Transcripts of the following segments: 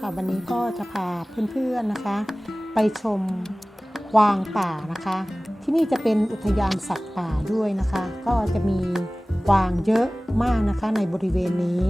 ค่ะวันนี้ก็จะพาเพื่อนๆนะคะ ไปชมกวางป่านะคะ ที่นี่จะเป็นอุทยานสัตว์ป่าด้วยนะคะ ก็จะมีกวางเยอะมากนะคะในบริเวณนี้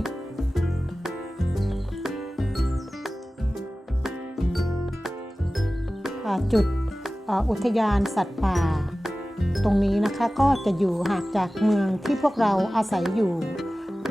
จุดอุทยานสัตว์ป่า ตรงนี้นะคะก็จะอยู่ห่างจากเมืองที่พวกเราอาศัยอยู่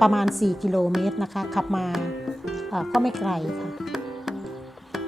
ประมาณ 4 กิโลเมตรนะคะ ขับมา ก็ไม่ไกลค่ะ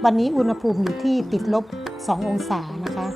วันนี้อุณหภูมิอยู่ที่ติดลบ 2 องศานะคะ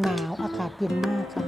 หนาวอากาศเย็นมากค่ะ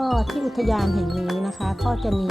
ก็ที่อุทยานแห่งนี้นะคะ ก็จะมี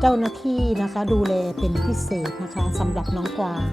เจ้าหน้าที่นะคะดูแลเป็นพิเศษนะคะสำหรับน้องกวาง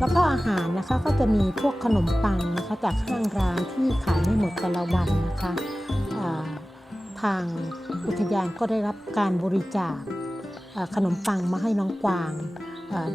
แล้วก็อาหารนะคะก็จะมีพวกขนมปังนะคะจากห้างร้านที่ขายไม่หมดแต่ละวันนะคะทางอุทยานก็ได้รับการบริจาคขนมปังมาให้น้องกวาง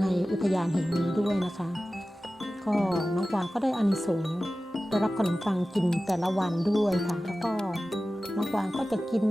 ในอุทยานแห่งนี้ด้วยนะคะ ก็น้องกวางก็ได้อานิสงส์ได้รับขนมปังกินแต่ละวันด้วยค่ะแล้วก็ น้องกวางก็จะกิน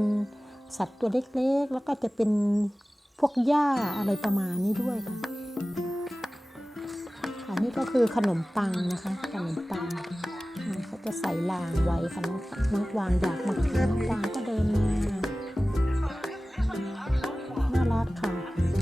สัตว์ตัวเล็กๆ แล้วก็จะเป็นพวกหญ้าอะไรประมาณนี้ด้วยค่ะอันนี้ก็คือขนมปังนะคะ ขนมปังเขาจะใส่รางไว้ค่ะน้องกวางอยากมากินน้องกวางก็เดินมาน่ารักค่ะ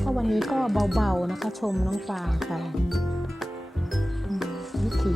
ก็วันนี้ก็เบาๆนะคะ ชมน้องกวางไปวิถี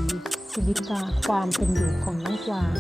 ชีวิตการความเป็นอยู่ของน้องกวาง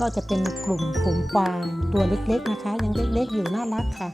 ก็จะเป็นกลุ่มฝูงกวางตัวเล็กๆนะคะ ยังเล็กๆอยู่น่ารักค่ะ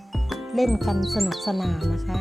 เล่นกันสนุกสนานนะคะ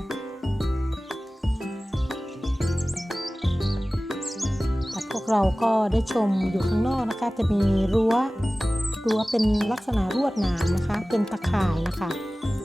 พวกเราก็ได้ชมอยู่ข้างนอกนะคะ จะมีรั้วรั้วเป็นลักษณะรวดหนามนะคะ เป็นตะข่ายนะคะ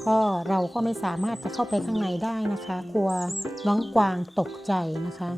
ก็เราก็ไม่สามารถจะเข้าไปข้างในได้นะคะ กลัวน้องกวางตกใจนะคะ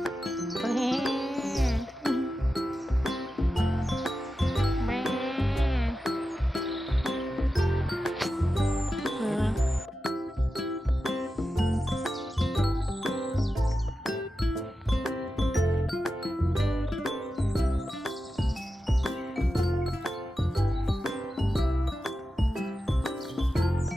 แ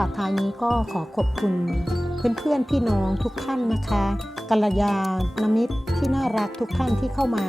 ค่ะท้ายนี้ก็ขอขอบคุณเพื่อนๆพี่น้องทุกท่านนะคะกัลยาณมิตรที่น่ารักทุกท่านที่เข้ามา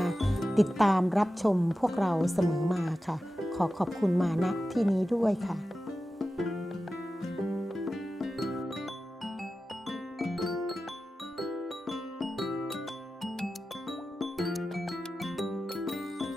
ติดตามรับชมพวกเราเสมอมาค่ะ ขอขอบคุณมาณที่นี้ด้วยค่ะ